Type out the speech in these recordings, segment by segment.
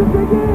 to begin.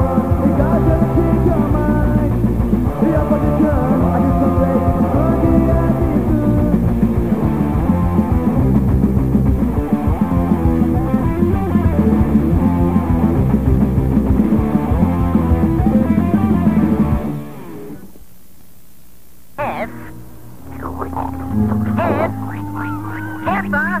Heifer!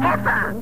Heifer!